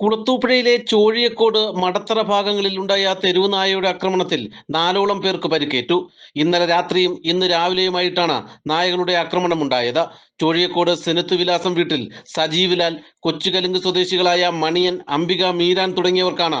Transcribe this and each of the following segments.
കുളത്തൂപ്പുഴയിലെ ചോഴിയക്കോട് മടത്തറ ഭാഗങ്ങളിൽ ഉണ്ടായ തെരുവുനായയുടെ ആക്രമണത്തിൽ നാലോളം പേർക്ക് പരിക്കേറ്റു. ഇന്നലെ രാത്രിയും ഇന്ന് രാവിലെയുമായിട്ടാണ് നായകളുടെ ആക്രമണം ഉണ്ടായത് ചോഴിയക്കോട് സെനത്ത് വിലാസം വീട്ടിൽ സജീവ് ലാൽ കൊച്ചുകലുങ്ക് സ്വദേശികളായ മണിയൻ അംബിക മീരാൻ തുടങ്ങിയവർക്കാണ്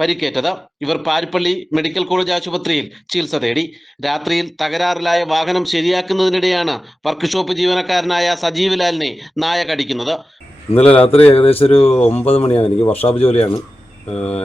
പരിക്കേറ്റത്. ഇവർ പാരിപ്പള്ളി മെഡിക്കൽ കോളേജ് ആശുപത്രിയിൽ ചികിത്സ തേടി. രാത്രിയിൽ തകരാറിലായ വാഹനം ശരിയാക്കുന്നതിനിടെയാണ് വർക്ക്ഷോപ്പ് ജീവനക്കാരനായ സജീവ് ലാലിനെ നായ കടിക്കുന്നത്. ഇന്നലെ രാത്രി ഏകദേശം ഒരു ഒമ്പത് മണിയാണ് എനിക്ക് വർഷാപ്പ് ജോലിയാണ്.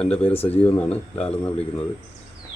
എന്റെ പേര് സജീവ് എന്നാണ്. ലാലെന്ന് വിളിക്കുന്നത്.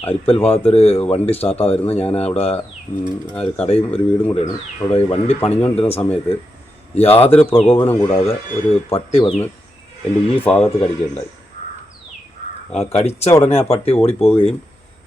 അരിപ്പൽ ഭാഗത്തൊരു വണ്ടി സ്റ്റാർട്ടായിരുന്നു ഞാൻ അവിടെ ആ ഒരു കടയും ഒരു വീടും കൂടെയാണ്. അവിടെ ഈ വണ്ടി പണിഞ്ഞുകൊണ്ടിരുന്ന സമയത്ത് യാതൊരു പ്രകോപനം കൂടാതെ ഒരു പട്ടി വന്ന് എന്റെ ഈ ഭാഗത്ത് കടിക്കുകയുണ്ടായി. ആ കടിച്ച ഉടനെ ആ പട്ടി ഓടിപ്പോവുകയും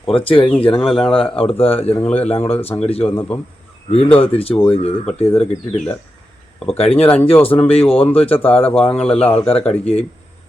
കുറച്ച് കഴിഞ്ഞ് ജനങ്ങളെല്ലാം അവിടുത്തെ ജനങ്ങൾ എല്ലാം കൂടെ സംഘടിച്ച് വന്നപ്പം വീണ്ടും അത് തിരിച്ചു പോവുകയും ചെയ്തു. പട്ടി ഇതുവരെ കിട്ടിയിട്ടില്ല. അപ്പോൾ കഴിഞ്ഞ ഒരു അഞ്ച് ദിവസം മുമ്പ് ഈ ഓന്ത് വെച്ച താഴെ ഭാഗങ്ങളിലെല്ലാം ആൾക്കാരെ കടിക്കുകയും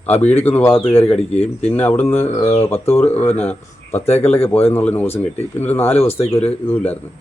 ആ ബീഡിക്കുന്ന ഭാഗത്ത് കയറി കടിക്കുകയും പിന്നെ അവിടുന്ന് പത്ത് പിന്നെ പത്തേക്കലിലേക്ക് പോയെന്നുള്ള ന്യൂസും കിട്ടി. പിന്നെ ഒരു നാല് ദിവസത്തേക്ക് ഒരു ഇതുമില്ലായിരുന്നു.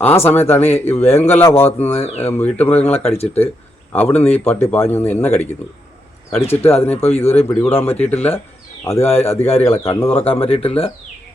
ആ സമയത്താണ് ഈ വേങ്കല ഭാഗത്തു നിന്ന് വീട്ടുമൃഗങ്ങളെ കടിച്ചിട്ട് അവിടുന്ന് ഈ പട്ടി പാഞ്ഞു വന്ന് എന്നെ കടിക്കുന്നത്. കടിച്ചിട്ട് അതിനിപ്പോൾ ഇതുവരെ പിടികൂടാൻ പറ്റിയിട്ടില്ല. അധികാരി അധികാരികളെ കണ്ണു തുറക്കാൻ പറ്റിയിട്ടില്ല.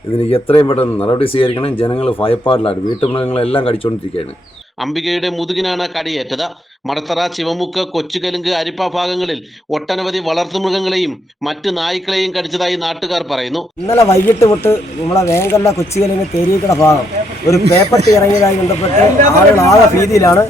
ഇതിന് എത്രയും പെട്ടെന്ന് നടപടി സ്വീകരിക്കണം. ജനങ്ങൾ ഭയപ്പാടിലാണ്. വീട്ടുമൃഗങ്ങളെല്ലാം കടിച്ചുകൊണ്ടിരിക്കുകയാണ് അംബികയുടെ മുതുകിനാണ് കടിയേറ്റത്. മടത്തറ ശിവമുക്ക് കൊച്ചുകലുങ്ക് അരിപ്പ ഭാഗങ്ങളിൽ ഒട്ടനവധി വളർത്തുമൃഗങ്ങളെയും മറ്റ് നായ്ക്കളെയും കടിച്ചതായി നാട്ടുകാർ പറയുന്നു. ഇന്നലെ വൈകിട്ട് തൊട്ട് നമ്മളെ വേങ്കല്ല കൊച്ചുകലിന് തേരീക്കട ഭാഗം ഒരു പേപ്പർ ഇറങ്ങിയതായി ബന്ധപ്പെട്ട് ആളുകൾ ആകെ ഭീതിയിലാണ്.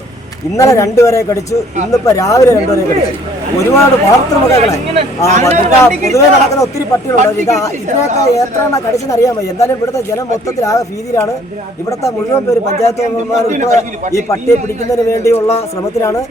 ഇന്നലെ രണ്ടുപേരെ കടിച്ചു ഇന്നിപ്പോ രാവിലെ രണ്ടുപേരെ കടിച്ചു. ഒരുപാട് വളർത്തുമൃഗങ്ങളെ പൊതുവെ നടക്കുന്ന ഒത്തിരി പട്ടികളുണ്ട്. ഇത് ഇതിനൊക്കെ എത്ര എണ്ണ കടിച്ചെന്ന് അറിയാൻ വയ്യ. എന്തായാലും ഇവിടുത്തെ ജനം മൊത്തത്തിൽ ആകെ ഭീതിയിലാണ്. ഇവിടുത്തെ മുഴുവൻ പേര് പഞ്ചായത്ത് മെമ്പർമാരും ഇപ്പോൾ ഈ പട്ടിയെ പിടിക്കുന്നതിന് വേണ്ടിയുള്ള ശ്രമത്തിലാണ്.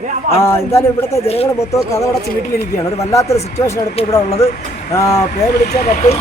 എന്തായാലും ഇവിടുത്തെ ജനങ്ങൾ മൊത്തം കഥടച്ച് വീട്ടിലിരിക്കുകയാണ്. ഒരു വല്ലാത്തൊരു സിറ്റുവേഷൻ ഇപ്പോൾ ഇവിടെ ഉള്ളത്. പേ പിടിച്ച പട്ടി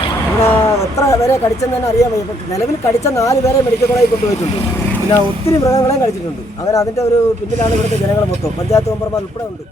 എത്ര പേരെ കടിച്ചെന്ന് തന്നെ അറിയാൻ വയ്യ. നിലവിൽ കടിച്ച നാല് പേരെ മെഡിക്കൽ കോളേജിൽ കൊണ്ടുപോയിട്ടുണ്ട്. പിന്നെ ഒത്തിരി മൃഗങ്ങളെ കഴിച്ചിട്ടുണ്ട്. അങ്ങനെ അതിന്റെ ഒരു പിന്നിലാണ് ഇവിടുത്തെ ജനങ്ങൾ മൊത്തം. പഞ്ചായത്ത് മെമ്പർമാർ ഉൾപ്പെടെ ഉണ്ട്.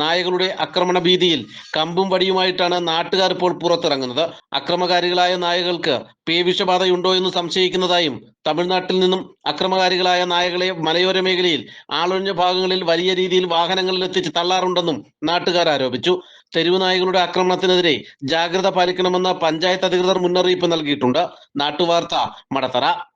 നായകളുടെ ആക്രമണ ഭീതിയിൽ കമ്പും വടിയുമായിട്ടാണ് നാട്ടുകാർ ഇപ്പോൾ പുറത്തിറങ്ങുന്നത്. അക്രമകാരികളായ നായകൾക്ക് പേവിഷബാധയുണ്ടോ എന്ന് സംശയിക്കുന്നതായും തമിഴ്നാട്ടിൽ നിന്നും അക്രമകാരികളായ നായകളെ മലയോര മേഖലയിൽ ആളൊഴിഞ്ഞ ഭാഗങ്ങളിൽ വലിയ രീതിയിൽ വാഹനങ്ങളിൽ എത്തിച്ച് തള്ളാറുണ്ടെന്നും നാട്ടുകാർ ആരോപിച്ചു. തെരുവ് നായകളുടെ ആക്രമണത്തിനെതിരെ ജാഗ്രത പാലിക്കണമെന്ന് പഞ്ചായത്ത് അധികൃതർ മുന്നറിയിപ്പ് നൽകിയിട്ടുണ്ട്. നാട്ടുവാർത്ത മടത്തറ.